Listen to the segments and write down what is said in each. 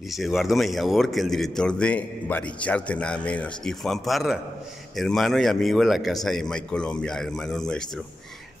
Luis Eduardo Mejía Borque, el director de Baricharte, nada menos. Y Juan Parra, hermano y amigo de la Casa de May Colombia, hermano nuestro.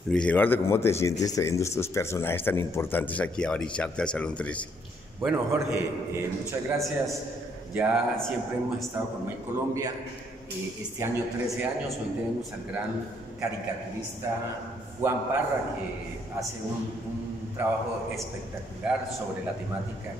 Luis Eduardo, ¿cómo te sientes trayendo estos personajes tan importantes aquí a Baricharte, al Salón 13? Bueno, Jorge, eh, muchas gracias. Ya siempre hemos estado con May Colombia. Eh, este año 13 años, hoy tenemos al gran caricaturista Juan Parra, que hace un trabajo espectacular sobre la temática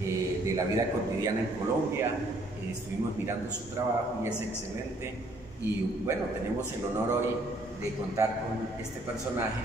eh, de la vida cotidiana en Colombia. Eh, estuvimos mirando su trabajo y es excelente. Y bueno, tenemos el honor hoy de contar con este personaje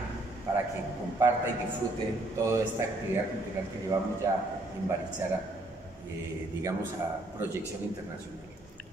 para que comparta y disfrute toda esta actividad cultural que llevamos ya en Barichara, eh, digamos, a proyección internacional.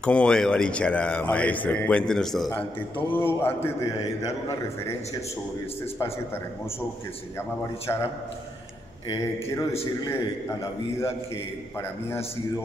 ¿Cómo ve Barichara, maestro? Ver, Cuéntenos todo. Ante todo, antes de dar una referencia sobre este espacio tan hermoso que se llama Barichara, eh, quiero decirle a la vida que para mí ha sido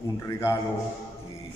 un regalo eh,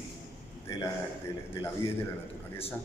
de, la, de, de, la, vida y de la naturaleza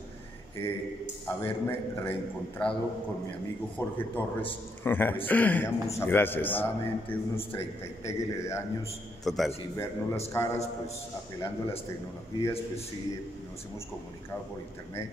eh, haberme reencontrado con mi amigo Jorge Torres. Pues teníamos aproximadamente unos 30 y péguele de años Total. sin vernos las caras, pues apelando a las tecnologías, pues sí nos hemos comunicado por internet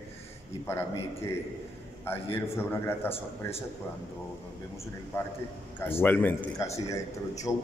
y para mí que Ayer fue una grata sorpresa cuando nos vemos en el parque. Casi, Igualmente. Casi ya entró el show.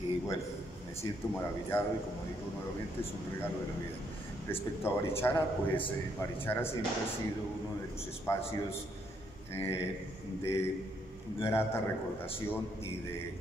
Y bueno, me siento maravillado y como digo nuevamente, es un regalo de la vida. Respecto a Barichara, pues eh, Barichara siempre ha sido uno de los espacios eh, de grata recordación y de,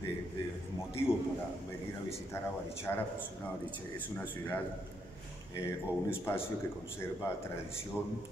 de, de, motivo para venir a visitar a Barichara. Pues una, es una ciudad eh, o un espacio que conserva tradición,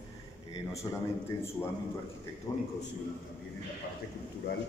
eh, no solamente en su ámbito arquitectónico, sino también en la parte cultural.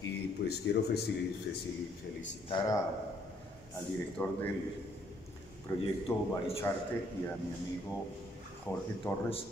Y pues quiero felicitar a, al director del proyecto Baricharte y a mi amigo Jorge Torres,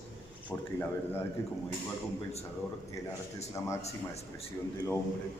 porque la verdad es que como dijo algún pensador, el arte es la máxima expresión del hombre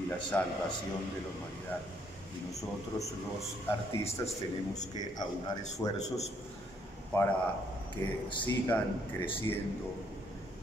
y la salvación de la humanidad. Y nosotros los artistas tenemos que aunar esfuerzos para que sigan creciendo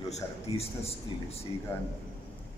los artistas y le sigan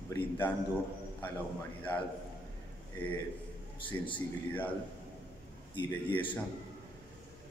brindando a la humanidad eh, sensibilidad y belleza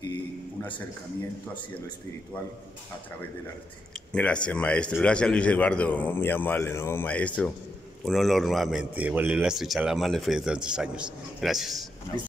y un acercamiento hacia lo espiritual a través del arte. Gracias, maestro. Gracias, Luis Eduardo. Muy amable, ¿no, maestro? Un honor nuevamente volverle a estrechar la mano después de tantos años. Gracias.